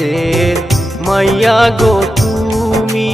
গঞ্জের মাইয়া গো তুমি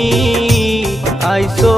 আইসো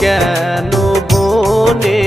কেন বনে?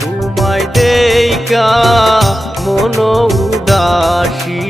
তোমায় দেইকা মন উদাসী,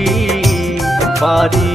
পারি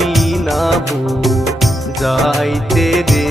না যাইতে রে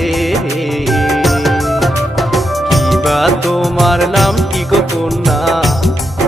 কিবা তোমার নাম কি গো কন্যা?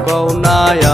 কৌনায়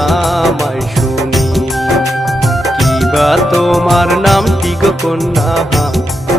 তোমার নাম কি গো কন্যা?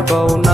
কৌনায়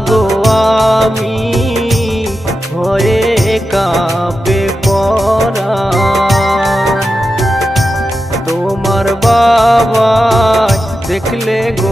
গো আমি হয়ে কাপে পরা তোমার বাবা দেখলে গো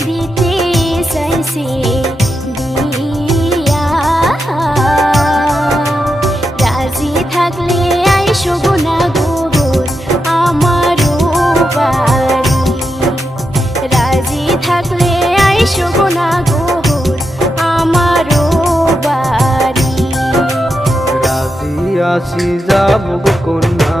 আসি যাব কন্যা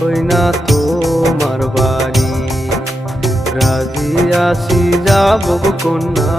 ওই না তোমার বাড়ি। রাজি আসি যাব কন্যা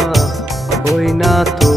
ওই না তো